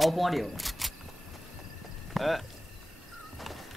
青ポあるよ。え？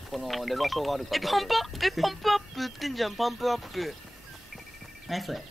このレ場所があるから。えパンプえパンプアップ売ってんじゃんパンプアップ。何それ？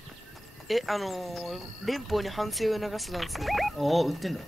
えあのー、連邦に反省を促すダンス。おお売ってんの？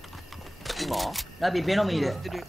今？ラビベノムいる。売ってる。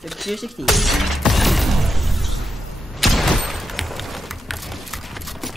ちょ中してきていい？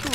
今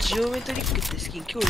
日ジオメトリックってスキン今日